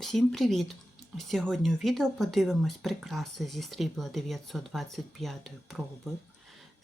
Всім привіт! Сьогодні у відео подивимось прикраси зі срібла 925 проби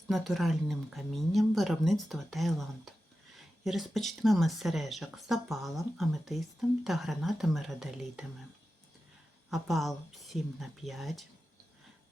з натуральним камінням виробництва Таїланд. І розпочнемо з сережок з опалом, аметистом та гранатами радолітами. Опал 7 на 5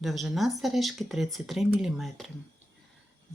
довжина сережки 33 мм,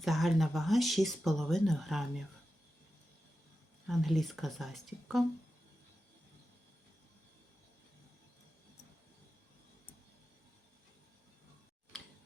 загальна вага 6,5 грамів. Англійська застібка.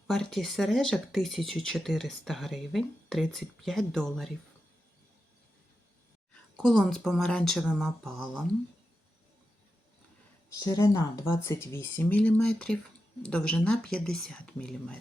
Вартість сережок 1400 гривень 35 доларів. Кулон з помаранчевим опалом. Ширина 28 мм, довжина 50 мм.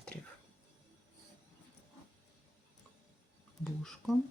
Вушко.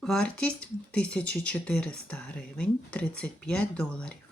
Вартість 1400 гривень 35 доларів.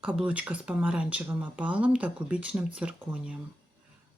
Каблучка з помаранчевим опалом та кубічним цирконієм.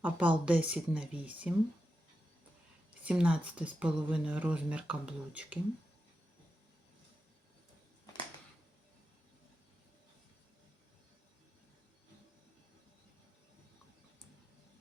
Опал 10 на 8, 17,5 розмір каблучки.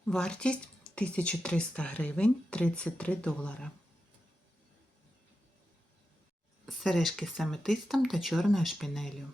Вартість 1300 гривень 33 долара. Сережки з аметистом та чорною шпінелью.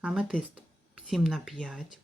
Аметист 7 на 5,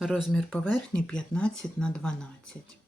розмір поверхні 15 на 12.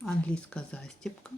Англійська застібка.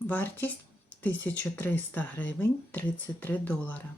Вартість 1300 гривень 33 долара.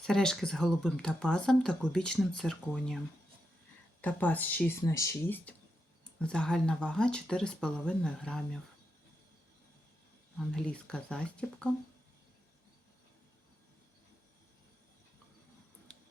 Сережки з голубим топазом та кубічним цирконієм. Топаз 6 на 6, загальна вага 4,5 грамів. Англійська застібка.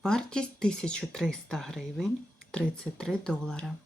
Вартість 1300 гривень 33 долара.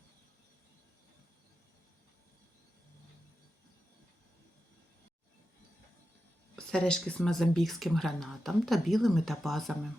Сережки з мозамбікським гранатом та білими топазами.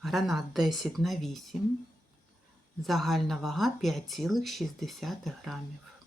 Гранат 10 на 8. Загальна вага 5,6 грамів.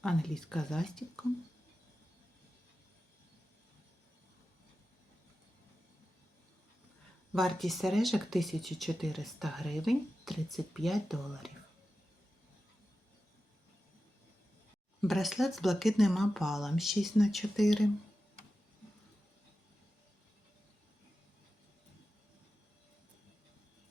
Англійська застібка. Вартість сережок 1400 гривень 35 доларів. Браслет з блакитним опалом 6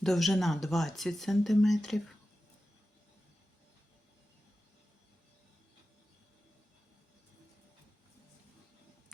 Довжина 20 сантиметрів.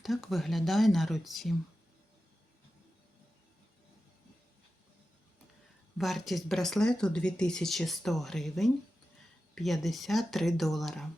Так виглядає на руці. Вартість браслету 2100 гривень 53 долара.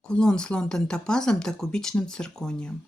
Кулон з лонтон топазом та кубічним цирконієм.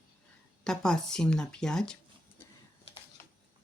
Топаз 7 на 5.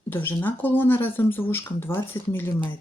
Довжина колона разом з вушком 20 мм.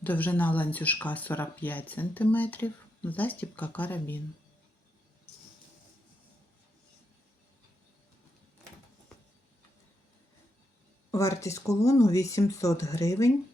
Довжина ланцюжка 45 см, застібка карабін. Вартість колону 800 гривень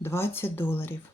20 доларів.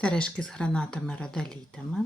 Сережки з гранатами радолітами.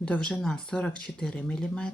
Довжина 44 мм.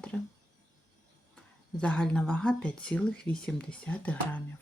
Загальна вага 5,8 грамів.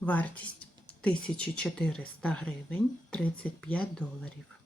Вартість 1400 гривень 35 доларів.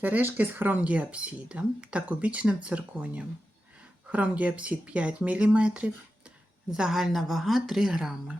Сережки з хромдіапсидом та кубічним цирконієм. Хромдіапсид 5 мм, загальна вага 3 грами.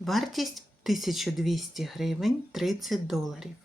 Вартість 1200 гривень 30 доларів.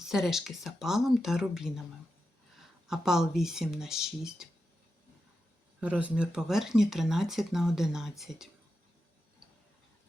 Сережки з опалом та рубінами. Опал 8 на 6. Розмір поверхні 13 на 11.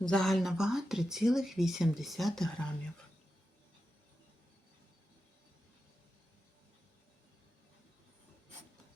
Загальна вага 3,8 грамів.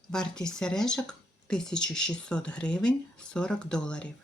Вартість сережок 1600 гривень 40 доларів.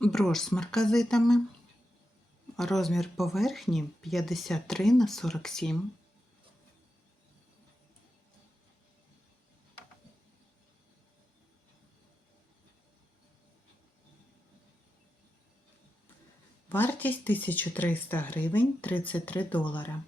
Брош з марказитами. Розмір поверхні 53 на 47. Вартість 1300 гривень 33 долара.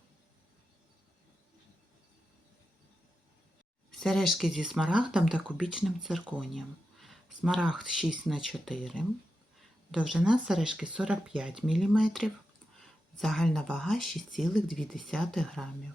Сережки зі смарагдом та кубічним цирконієм. Смарагд 6 на 4 Довжина сережки 45 мм. Загальна вага 6,2 грамів.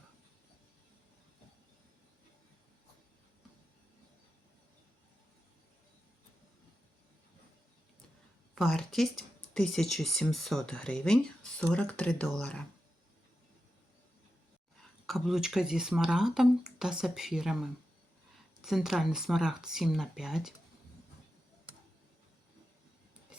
Вартість 1700 гривень 43 долара. Каблучка зі смарагдом та сапфірами. Центральний смарагд 7 на 5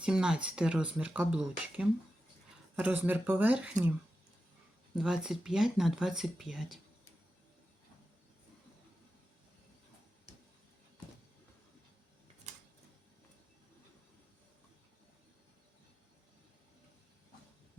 17 розмір каблучки. Розмір поверхні 25 на 25.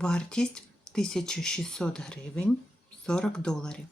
Вартість 1600 гривень 40 доларів.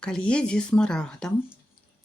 Кольє зі смарагдом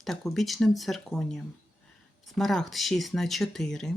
та кубічним цирконієм. Смарагд 6 на 4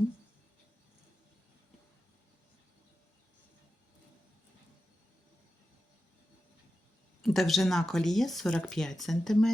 Довжина коліє 45 см,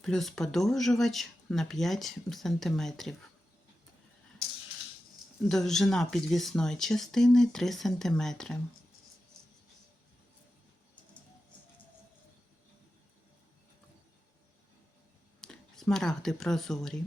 плюс подовжувач на 5 см. Довжина підвісної частини 3 см. Смарагди прозорі.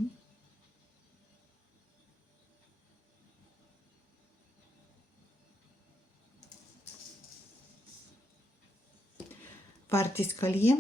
Вартість кольє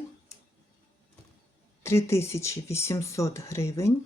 3800 гривень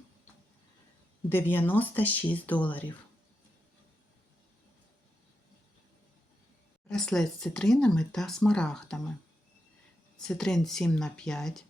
96 доларів. Браслет з цитринами та смарагдами. Цитрин 7 на 5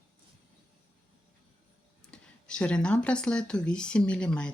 Ширина браслету 8 мм.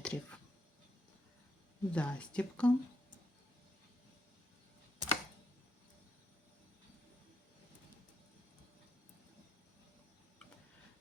Застібка.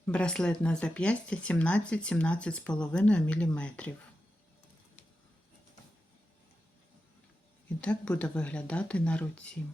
Браслет на зап'ястя 17-17,5 мм. І так буде виглядати на руці.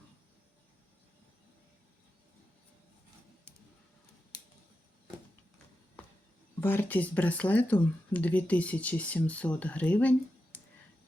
Вартість браслету 2700 гривень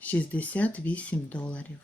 68 доларів.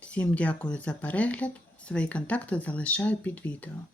Всім дякую за перегляд. Свої контакти залишаю під відео.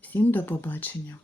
Всім до побачення!